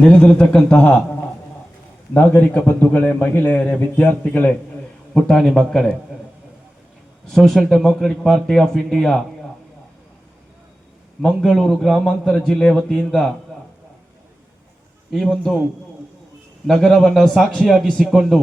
ನೆರೆದಿರತಕ್ಕಂತಹ ನಾಗರಿಕ ಬಂಧುಗಳೇ, ಮಹಿಳೆಯರೇ, ವಿದ್ಯಾರ್ಥಿಗಳೇ, ಪುಟಾಣಿ ಮಕ್ಕಳೇ social democratic party of India, Mangaluru ಗ್ರಾಮಾಂತರ ಜಿಲ್ಲೆಯ ವತಿಯಿಂದ ಈ ಒಂದು ನಗರವನ್ನು ಸಾಕ್ಷಿಯಾಗಿಸಿಕೊಂಡು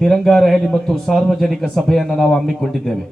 ತಿರಂಗ ರ್ಯಾಲಿ ಮತ್ತು ಸಾರ್ವಜನಿಕ ಸಭೆಯನ್ನು ನಾವು ಹಮ್ಮಿಕೊಂಡಿದ್ದೇವೆ.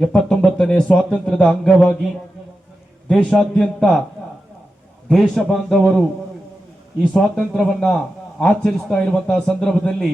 ಎಪ್ಪತ್ತೊಂಬತ್ತನೇ ಸ್ವಾತಂತ್ರ್ಯದ ಅಂಗವಾಗಿ ದೇಶಾದ್ಯಂತ ದೇಶ ಬಾಂಧವರು ಈ ಸ್ವಾತಂತ್ರ್ಯವನ್ನ ಆಚರಿಸ್ತಾ ಇರುವಂತಹ ಸಂದರ್ಭದಲ್ಲಿ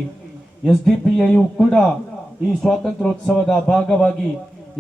ಎಸ್ ಡಿ ಪಿ ಐಯು ಕೂಡ ಈ ಸ್ವಾತಂತ್ರ್ಯೋತ್ಸವದ ಭಾಗವಾಗಿ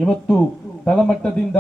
ಇವತ್ತು ತಳಮಟ್ಟದಿಂದ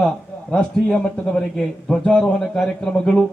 ರಾಷ್ಟ್ರೀಯ ಮಟ್ಟದವರೆಗೆ ಧ್ವಜಾರೋಹಣ ಕಾರ್ಯಕ್ರಮಗಳು,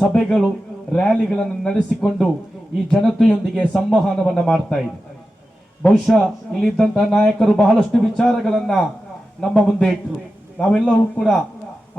ಸಭೆಗಳು, ರ್ಯಾಲಿಗಳನ್ನು ನಡೆಸಿಕೊಂಡು ಈ ಜನತೆಯೊಂದಿಗೆ ಸಂವಹನವನ್ನು ಮಾಡ್ತಾ ಇದೆ. ಬಹುಶಃ ಇಲ್ಲಿದ್ದಂತಹ ನಾಯಕರು ಬಹಳಷ್ಟು ವಿಚಾರಗಳನ್ನ ನಮ್ಮ ಮುಂದೆ ಇಟ್ಟರು ನಾವೆಲ್ಲರೂ ಕೂಡ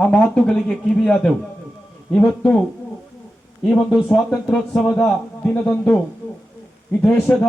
ಆ ಮಾತುಗಳಿಗೆ ಕಿವಿಯಾದೆವು. ಇವತ್ತು ಈ ಒಂದು ಸ್ವಾತಂತ್ರ್ಯೋತ್ಸವದ ದಿನದಂದು ಈ ದೇಶದ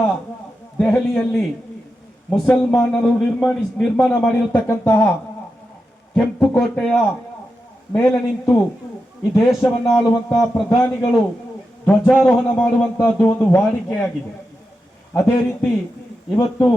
ದೆಹಲಿಯಲ್ಲಿ ಮುಸಲ್ಮಾನರು ನಿರ್ಮಾಣ ನಿರ್ಮಾಣ ಮಾಡಿರತಕ್ಕಂತಹ ಕೆಂಪು ಕೋಟೆಯ ಮೇಲೆ ನಿಂತು ಈ ದೇಶವನ್ನು ಆಳುವಂತಹ ಪ್ರಧಾನಿಗಳು ಧ್ವಜಾರೋಹಣ ಮಾಡುವಂತಹದ್ದು ಒಂದು ವಾಡಿಕೆಯಾಗಿದೆ. ಅದೇ ರೀತಿ ಇವತ್ತು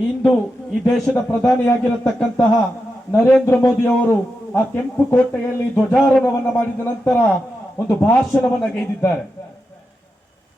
ಇಂದು ಈ ದೇಶದ ಪ್ರಧಾನಿಯಾಗಿರತಕ್ಕಂತಹ ನರೇಂದ್ರ ಮೋದಿ ಅವರು ಆ ಕೆಂಪು ಕೋಟೆಯಲ್ಲಿ ಧ್ವಜಾರೋಹಣವನ್ನ ಮಾಡಿದ ನಂತರ ಒಂದು ಭಾಷಣವನ್ನ ಗೈದಿದ್ದಾರೆ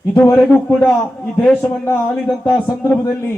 ಇದುವರೆಗೂ ಕೂಡ ಈ ದೇಶವನ್ನ ಆಳಿದಂತಹ ಸಂದರ್ಭದಲ್ಲಿ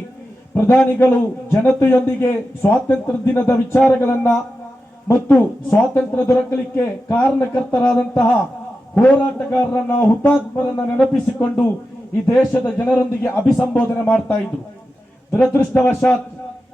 ಪ್ರಧಾನಿಗಳು ಜನತೆಯೊಂದಿಗೆ ಸ್ವಾತಂತ್ರ್ಯ ದಿನದ ವಿಚಾರಗಳನ್ನ ಮತ್ತು ಸ್ವಾತಂತ್ರ್ಯ ದೊರಕಲಿಕ್ಕೆ ಕಾರಣಕರ್ತರಾದಂತಹ ಹೋರಾಟಗಾರರನ್ನ, ಹುತಾತ್ಮರನ್ನ ನೆನಪಿಸಿಕೊಂಡು ಈ ದೇಶದ ಜನರೊಂದಿಗೆ ಅಭಿಸಂಬೋಧನೆ ಮಾಡ್ತಾ ಇದ್ರು. ದುರದೃಷ್ಟವಶಾತ್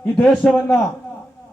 ಈ ದೇಶವನ್ನ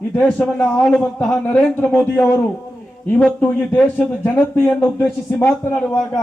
ಈ ದೇಶವನ್ನ ಆಳುವಂತಹ ನರೇಂದ್ರ ಮೋದಿ ಅವರು ಇವತ್ತು ಈ ದೇಶದ ಜನತೆಯನ್ನು ಉದ್ದೇಶಿಸಿ ಮಾತನಾಡುವಾಗ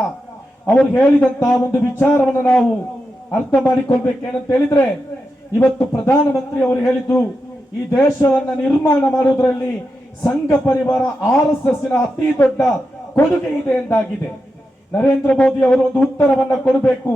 ಅವರು ಹೇಳಿದಂತಹ ಒಂದು ವಿಚಾರವನ್ನು ನಾವು ಅರ್ಥ ಮಾಡಿಕೊಳ್ಬೇಕೇನಂತ ಹೇಳಿದ್ರೆ, ಇವತ್ತು ಪ್ರಧಾನಮಂತ್ರಿ ಅವರು ಹೇಳಿದ್ದು, ಈ ದೇಶವನ್ನ ನಿರ್ಮಾಣ ಮಾಡುವುದರಲ್ಲಿ ಸಂಘ ಪರಿವಾರ ಆರ್ ಎಸ್ ಅತಿ ದೊಡ್ಡ ಕೊಡುಗೆ ಇದೆ ಎಂದಾಗಿದೆ. ನರೇಂದ್ರ ಮೋದಿ ಅವರು ಒಂದು ಉತ್ತರವನ್ನ ಕೊಡಬೇಕು.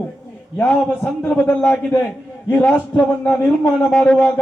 ಯಾವ ಸಂದರ್ಭದಲ್ಲಾಗಿದೆ, ಈ ರಾಷ್ಟ್ರವನ್ನ ನಿರ್ಮಾಣ ಮಾಡುವಾಗ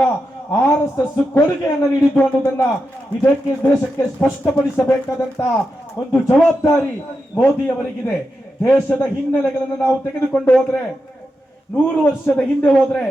ಆರ್ ಎಸ್ ಎಸ್ ಕೊಡುಗೆಯನ್ನು ನೀಡಿದ್ದು ಅನ್ನೋದನ್ನ ಇದಕ್ಕೆ ದೇಶಕ್ಕೆ ಸ್ಪಷ್ಟಪಡಿಸಬೇಕಾದಂತ ಒಂದು ಜವಾಬ್ದಾರಿ ಮೋದಿ ಅವರಿಗಿದೆ. ದೇಶದ ಹಿನ್ನೆಲೆಗಳನ್ನು ನಾವು ತೆಗೆದುಕೊಂಡು ಹೋದ್ರೆ, ನೂರು ವರ್ಷದ ಹಿಂದೆ ಹೋದ್ರೆ,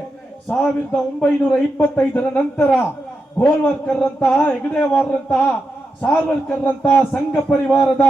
ಸಾವಿರದ ಒಂಬೈನೂರ ಇಪ್ಪತ್ತೈದರ ನಂತರ ಗೋಲ್ವರ್ಕರ್ರಂತಹ ಅಂತಹ ಸಾರ್ವರ್ಕರ್ರಂತಹ ಸಂಘ ಪರಿವಾರದ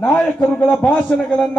ನಾಯಕರುಗಳ ಭಾಷಣಗಳನ್ನ,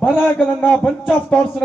ಬರಹಗಳನ್ನ ಬಂಚ್ ಆಫ್ ಥಾಟ್ಸ್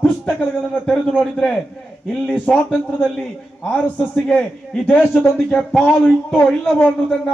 ಪುಸ್ತಕಗಳನ್ನ ತೆರೆದು ನೋಡಿದ್ರೆ ಇಲ್ಲಿ ಸ್ವಾತಂತ್ರ್ಯದಲ್ಲಿ ಆರ್ ಎಸ್ಗೆ ಈ ದೇಶದೊಂದಿಗೆ ಪಾಲು ಇತ್ತೋ ಇಲ್ಲವೋ ಅನ್ನುವುದನ್ನ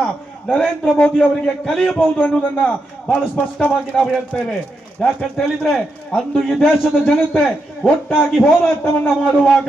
ನರೇಂದ್ರ ಮೋದಿ ಅವರಿಗೆ ಕಲಿಯಬಹುದು ಅನ್ನುವುದನ್ನ ಬಹಳ ಸ್ಪಷ್ಟವಾಗಿ ನಾವು ಹೇಳ್ತೇವೆ. ಯಾಕಂತ ಹೇಳಿದ್ರೆ, ಅಂದು ಈ ದೇಶದ ಜನತೆ ಒಟ್ಟಾಗಿ ಹೋರಾಟವನ್ನ ಮಾಡುವಾಗ,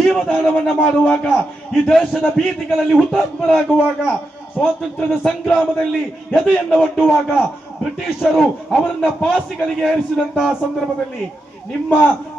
ಜೀವದಾನವನ್ನ ಮಾಡುವಾಗ, ಈ ದೇಶದ ಬೀದಿಗಳಲ್ಲಿ ಹುತಾತ್ಮರಾಗುವಾಗ, ಸ್ವಾತಂತ್ರ್ಯದ ಸಂಗ್ರಾಮದಲ್ಲಿ ಎದೆಯನ್ನು ಒಡ್ಡುವಾಗ ಬ್ರಿಟಿಷರು ಅವರನ್ನ ಪಾಸಿಗಳಿಗೆ ಏರಿಸಿದಂತಹ ಸಂದರ್ಭದಲ್ಲಿ ನಿಮ್ಮ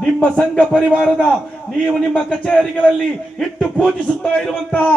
ನಿಮ್ಮ ಸಂಘ ಪರಿವಾರದ ನೀವು ನಿಮ್ಮ ಕಚೇರಿಗಳಲ್ಲಿ ಇಟ್ಟು ಪೂಜಿಸುತ್ತಾ ಇರುವಂತಹ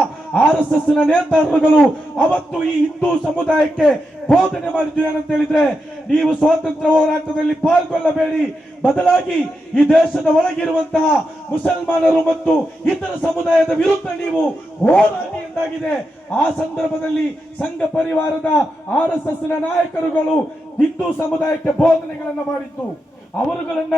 ಆರ್ ಎಸ್ ಎಸ್ನ ನೇತಾರರುಗಳು ಅವತ್ತು ಈ ಹಿಂದೂ ಸಮುದಾಯಕ್ಕೆ ಬೋಧನೆ ಮಾಡಿದ್ದು ಏನಂತ ಹೇಳಿದ್ರೆ, ನೀವು ಸ್ವಾತಂತ್ರ್ಯ ಹೋರಾಟದಲ್ಲಿ ಪಾಲ್ಗೊಳ್ಳಬೇಡಿ. ಬದಲಾಗಿ ಈ ದೇಶದ ಒಳಗಿರುವಂತಹ ಮುಸಲ್ಮಾನರು ಮತ್ತು ಇತರ ಸಮುದಾಯದ ವಿರುದ್ಧ ನೀವು ಹೋರಾಡಿ ಎಂದಾಗಿದೆ ಆ ಸಂದರ್ಭದಲ್ಲಿ ಸಂಘ ಪರಿವಾರದ ಆರ್ ಎಸ್ ಎಸ್ ನಾಯಕರುಗಳು ಹಿಂದೂ ಸಮುದಾಯಕ್ಕೆ ಬೋಧನೆಗಳನ್ನು ಮಾಡಿದ್ದು. ಅವರುಗಳನ್ನ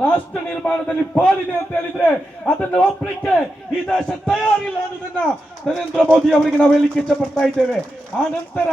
ರಾಷ್ಟ್ರ ನಿರ್ಮಾಣದಲ್ಲಿ ಪಾಲಿದೆ ಅಂತ ಹೇಳಿದ್ರೆ ಅದನ್ನು ಒಪ್ಪಲಿಕ್ಕೆ ಈ ದೇಶ ತಯಾರಿಲ್ಲ ಅನ್ನೋದನ್ನ ನರೇಂದ್ರ ಮೋದಿ ಅವರಿಗೆ ನಾವು ಹೇಳಲಿಕ್ಕೆ ಇಷ್ಟಪಡ್ತಾ ಇದ್ದೇವೆ. ಆ ನಂತರ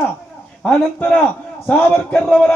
ಆ ನಂತರ ಸಾವರ್ಕರ್ ಅವರ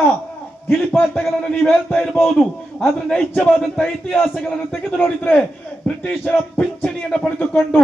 ಗಿಲಿಪಾಠಗಳನ್ನು ನೀವು ಹೇಳ್ತಾ ಇರಬಹುದು ಆದ್ರೆ ನೈಜವಾದಂತಹ ಇತಿಹಾಸಗಳನ್ನು ತೆಗೆದು ನೋಡಿದ್ರೆ ಬ್ರಿಟಿಷರ ಪಿಂಚಣಿಯನ್ನು ಪಡೆದುಕೊಂಡು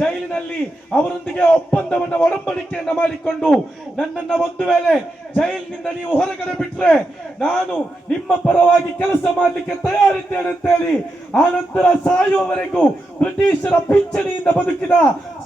ಜೈಲಿನಲ್ಲಿ ಅವರೊಂದಿಗೆ ಒಪ್ಪಂದವನ್ನು ಒಡಂಬಡಿಕೆಯನ್ನು ಮಾಡಿಕೊಂಡು ನನ್ನನ್ನ ಒಂದು ವೇಳೆ ಜೈಲಿನಿಂದ ನೀವು ಹೊರಗಡೆ ಬಿಟ್ರೆ ನಾನು ನಿಮ್ಮ ಪರವಾಗಿ ಕೆಲಸ ಮಾಡಲಿಕ್ಕೆ ತಯಾರಿದ್ದೇನೆ ಅಂತ ಹೇಳಿ ಆ ನಂತರ ಸಾಯುವವರೆಗೂ ಬ್ರಿಟಿಷರ ಪಿಂಚಣಿಯಿಂದ ಬದುಕಿದ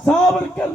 ಸಾವರ್ಕರ್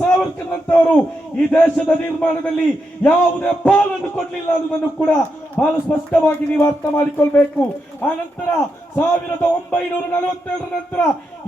ಸಾವರ್ಕರ್ನಂತವರು ಈ ದೇಶದ ನಿರ್ಮಾಣದಲ್ಲಿ ಯಾವುದೇ ಪಾಲನ್ನು ಕೊಡಲಿಲ್ಲ ಅನ್ನೋದನ್ನು ಕೂಡ ಬಹಳ ಸ್ಪಷ್ಟವಾಗಿ ನೀವು ಅರ್ಥ ಮಾಡಿಕೊಳ್ಬೇಕು. ಆ ನಂತರ ಸಾವಿರದ ಒಂಬೈನೂರ ನಲವತ್ತೇಳರ ನಂತರ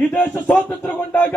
ಈ ದೇಶ ಸ್ವಾತಂತ್ರ್ಯಗೊಂಡಾಗ,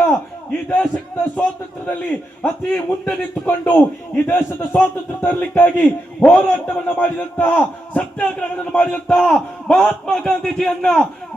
ಈ ದೇಶದ ಸ್ವಾತಂತ್ರ್ಯದಲ್ಲಿ ಅತಿ ಮುಂದೆ ನಿಂತುಕೊಂಡು, ಈ ದೇಶದ ಸ್ವಾತಂತ್ರ್ಯ ತರಲಿಕ್ಕಾಗಿ ಹೋರಾಟವನ್ನು ಮಾಡಿದಂತಹ ಸತ್ಯಾಗ್ರಹವನ್ನು ಮಾಡಿದಂತಹ ಮಹಾತ್ಮ ಗಾಂಧೀಜಿಯನ್ನ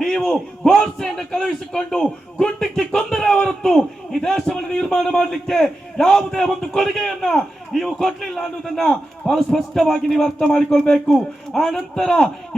ನೀವು ಗೋಡ್ಸೆಯನ್ನು ಕಳುಹಿಸಿಕೊಂಡು ಗುಂಡಿಕ್ಕಿ ಕೊಂದರೆ ಹೊರತು ಈ ದೇಶವನ್ನು ನಿರ್ಮಾಣ ಮಾಡಲಿಕ್ಕೆ ಯಾವುದೇ ಒಂದು ಕೊಡುಗೆಯನ್ನ ನೀವು ಕೊಡಲಿಲ್ಲ ಅನ್ನೋದನ್ನ ಬಹಳ ಸ್ಪಷ್ಟವಾಗಿ ನೀವು ಅರ್ಥ ಮಾಡಿಕೊಳ್ಬೇಕು. ಆ ನಂತರ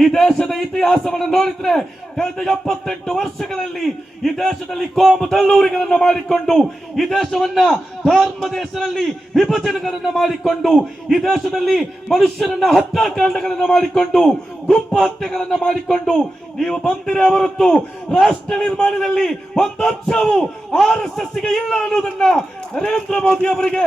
ಈ ದೇಶದ ಇತಿಹಾಸವನ್ನು ನೋಡಿದ್ರೆ ಕಳೆದ ಎಪ್ಪತ್ತೆಂಟು ವರ್ಷಗಳಲ್ಲಿ ಈ ದೇಶದಲ್ಲಿ ಕೋಮು ತಲ್ಲೂರಿಗಳನ್ನ ಮಾಡಿಕೊಂಡು, ಈ ದೇಶವನ್ನ ಧರ್ಮದ ಹೆಸರಲ್ಲಿ ವಿಭಜನೆಗಳನ್ನ ಮಾಡಿಕೊಂಡು, ಈ ದೇಶದಲ್ಲಿ ಮನುಷ್ಯರನ್ನ ಹತ್ಯಾಕಾಂಡಗಳನ್ನು ಮಾಡಿಕೊಂಡು, ಗುಂಪು ಹತ್ಯೆಗಳನ್ನ ಮಾಡಿಕೊಂಡು ನೀವು ಬಂದಿರೇ ಹೊರತು ರಾಷ್ಟ್ರ ನಿರ್ಮಾಣದಲ್ಲಿ ಒಂದು ಅಂಶವು ಆರ್ ಎಸ್ ಎಸ್ಗೆ ಇಲ್ಲ ಅನ್ನೋದನ್ನ ನರೇಂದ್ರ ಮೋದಿ ಅವರಿಗೆ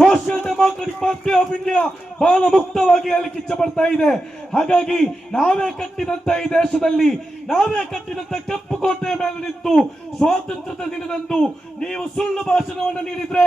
social democratic party of India ಬಹಳ ಮುಕ್ತವಾಗಿ ಹೇಳಲಿಕ್ಕೆ ಕಿಚ್ಚ ಪಡ್ತಾ ಇದೆ. ಹಾಗಾಗಿ ನಾವೇ ಕಟ್ಟಿದಂತ ಈ ದೇಶದಲ್ಲಿ, ನಾವೇ ಕಟ್ಟಿದಂತ ಕಪ್ಪು ಕೋಟೆಯ ಮೇಲೆ ನಿಂತು ಸ್ವಾತಂತ್ರ್ಯದ ದಿನದಂದು ನೀವು ಸುಳ್ಳು ಭಾಷಣವನ್ನು ನೀಡಿದ್ರೆ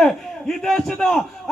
ಈ ದೇಶದ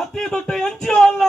ಅತಿ ದೊಡ್ಡ ಎನ್ ಅಲ್ಲ,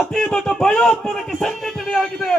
ಅತಿ ದೊಡ್ಡ ಭಯೋತ್ಪಾದಕ ಸಂಘಟನೆಯಾಗಿದೆ.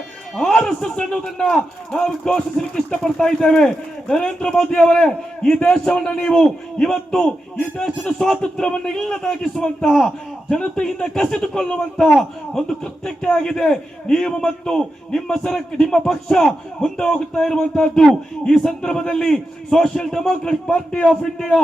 ಆರ್ ಎಸ್ ಎಸ್ ಅನ್ನುವುದನ್ನ ನಾವು ಘೋಷಿಸಲಿಕ್ಕೆ ಇಷ್ಟಪಡ್ತಾ ಇದ್ದೇವೆ. ನರೇಂದ್ರ ಮೋದಿ ಅವರೇ, ಈ ದೇಶವನ್ನ ನೀವು ಇವತ್ತು ಈ ದೇಶದ ಸ್ವಾತಂತ್ರ್ಯವನ್ನು ಇಲ್ಲದಾಗಿಸುವಂತಹ, ಜನತೆಯಿಂದ ಕಸಿದುಕೊಳ್ಳುವಂತಹ ಒಂದು ಕೃತ್ಯಕ್ಕೆ ಆಗಿದೆ. ನೀವು ಮತ್ತು ನಿಮ್ಮ ಸರ, ನಿಮ್ಮ ಪಕ್ಷ ಮುಂದೆ ಹೋಗುತ್ತಾ ಇರುವಂತಹದ್ದು, ಈ ಸಂದರ್ಭದಲ್ಲಿ social democratic party of India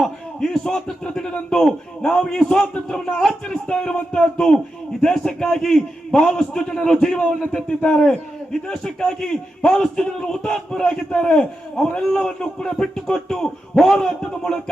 ಈ ಸ್ವಾತಂತ್ರ್ಯ ದಿನದಂದು ನಾವು ಈ ಸ್ವಾತಂತ್ರ್ಯವನ್ನು ಆಚರಿಸ್ತಾ ಇರುವಂತಹದ್ದು, ಈ ದೇಶಕ್ಕಾಗಿ ಬಹಳಷ್ಟು ಜನರು ಜೀವವನ್ನು ತೆತ್ತಿದ್ದಾರೆ. ಈ ದೇಶಕ್ಕಾಗಿ ಬಹಳಷ್ಟು ಜನರು ಹುತಾತ್ಮರಾಗಿದ್ದಾರೆ. ಅವರೆಲ್ಲವನ್ನು ಕೂಡ ಬಿಟ್ಟುಕೊಟ್ಟು ಹೋರಾಟದ ಮೂಲಕ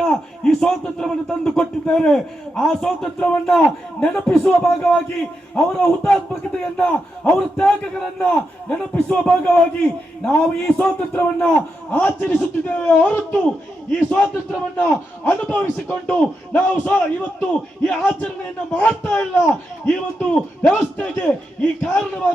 ಈ ಸ್ವಾತಂತ್ರ್ಯವನ್ನು ತಂದು ಕೊಟ್ಟಿದ್ದಾರೆ ಆ ಸ್ವಾತಂತ್ರ್ಯವನ್ನ ನೆನಪಿಸುವ ಭಾಗವಾಗಿ ಅವರ ಹುತಾತ್ಮಕತೆಯನ್ನ, ಅವರ ತ್ಯಾಗಗಳನ್ನ ನೆನಪಿಸುವ ಭಾಗವಾಗಿ ನಾವು ಈ ಸ್ವಾತಂತ್ರ್ಯವನ್ನ ಆಚರಿಸುತ್ತಿದ್ದೇವೆ ಹೊರತು ಈ ಸ್ವಾತಂತ್ರ್ಯವನ್ನ ಅನುಭವಿಸಿಕೊಂಡು ನಾವು ಇವತ್ತು ಈ ಆಚರಣೆಯನ್ನ ಮಾಡ್ತಾ ಇಲ್ಲ. ಈ ಒಂದು ವ್ಯವಸ್ಥೆಗೆ ಈ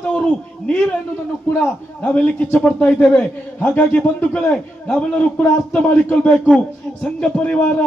ಕಾರಣವಾದವರು ನೀವೇ ಅನ್ನೋದನ್ನು ಕೂಡ ನಾವೆಲ್ಲಿ ಕಿಚ್ಚ ಪಡ್ತಾ ಇದ್ದೇವೆ. ಹಾಗಾಗಿ ಬಂಧುಗಳೇ, ನಾವೆಲ್ಲರೂ ಕೂಡ ಅರ್ಥ ಮಾಡಿಕೊಳ್ಬೇಕು. ಸಂಘ ಪರಿವಾರ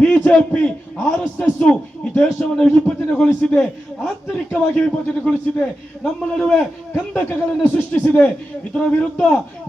ಬಿಜೆಪಿ ಆರ್ ಎಸ್ ಎಸ್ ಈ ದೇಶವನ್ನು ವಿಭಜನೆಗೊಳಿಸಿದೆ, ಆಂತರಿಕವಾಗಿ ವಿಭಜನೆಗೊಳಿಸಿದೆ. ನಮ್ಮ ನಡುವೆ ಕಂದಕಗಳನ್ನು ಸೃಷ್ಟಿಸಿದೆ. ಇದರ ವಿರುದ್ಧ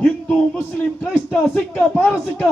ಹಿಂದೂ, ಮುಸ್ಲಿಂ, ಕ್ರೈಸ್ತ, ಸಿಕ್ಕ, ಪಾರಸಿಕ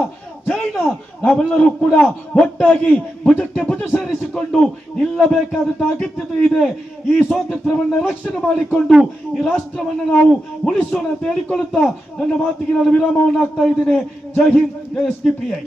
ಜೈನ ನಾವೆಲ್ಲರೂ ಕೂಡ ಒಟ್ಟಾಗಿ ಭುಜಕ್ಕೆ ಭುಜ ಸೇರಿಸಿಕೊಂಡು ನಿಲ್ಲಬೇಕಾದಂತ ಅಗತ್ಯತೆ ಇದೆ. ಈ ಸ್ವಾತಂತ್ರ್ಯವನ್ನ ರಕ್ಷಣೆ ಮಾಡಿಕೊಂಡು ಈ ರಾಷ್ಟ್ರವನ್ನು ನಾವು ಉಳಿಸೋಣ ಅಂತ ಹೇಳಿಕೊಳ್ಳುತ್ತಾ ನನ್ನ ಮಾತಿಗೆ ನಾನು ವಿರಾಮವನ್ನು ಹಾಕ್ತಾ ಇದ್ದೇನೆ. Jai Hind, Jai S D P I.